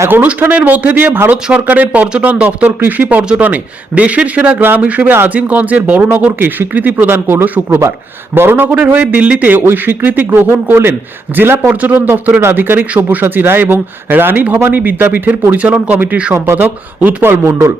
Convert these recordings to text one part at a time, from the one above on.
এক অনুষ্ঠানের মধ্যে দিয়ে ভারত সরকারের পর্যটন দপ্তর কৃষি পর্যটনে দেশের সেরা গ্রাম হিসেবে আজিমগঞ্জের বড়নগরকে স্বীকৃতি প্রদান করল শুক্রবার। বড়নগরের হয়ে দিল্লিতে ওই স্বীকৃতি গ্রহণ করলেন জেলা পর্যটন দপ্তরের আধিকারিক সব্যসাচী রায় এবং রানী ভবানী বিদ্যাপীঠের পরিচালন কমিটির সম্পাদক উৎপল মণ্ডল।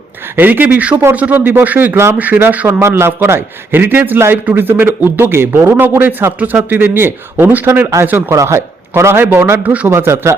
এদিকে বিশ্ব পর্যটন দিবসে গ্রাম সেরা সম্মান লাভ করায় হেরিটেজ লাইভ ট্যুরিজমের উদ্যোগে বড়নগরের ছাত্রছাত্রীদের নিয়ে অনুষ্ঠানের আয়োজন করা হয়। করা হয় বর্ণাঢ্য শোভাযাত্রা।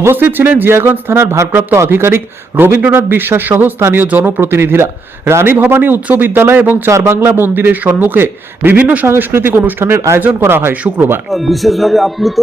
উপস্থিত ছিলেন জিয়াগঞ্জ থানার ভারপ্রাপ্ত আধিকারিক রবীন্দ্রনাথ বিশ্বাস সহ স্থানীয় জনপ্রতিনিধিরা। রানী ভবানী উচ্চ বিদ্যালয় এবং চারবাংলা মন্দিরের সম্মুখে বিভিন্ন সাংস্কৃতিক অনুষ্ঠানের আয়োজন করা হয় শুক্রবার। বিশেষভাবে আপ্লুত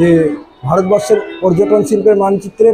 যে ভারতবর্ষের পর্যটন শিল্পের মানচিত্রে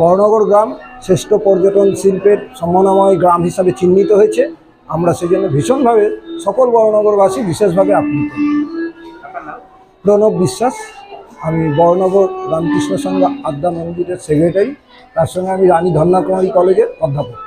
বড়নগর গ্রাম শ্রেষ্ঠ পর্যটন শিল্পের সম্মানময় গ্রাম হিসাবে চিহ্নিত হয়েছে। আমরা সেজন্য ভীষণভাবে সকল বড়নগরবাসী বিশেষভাবে আপ্লুত। প্রণব বিশ্বাস। আমি বড়নগর রামকৃষ্ণ সংঘ আদ্যা মন্দিরের সেক্রেটারি তার সঙ্গে আমি রানী ধন্যাকুমারী কলেজের অধ্যাপক।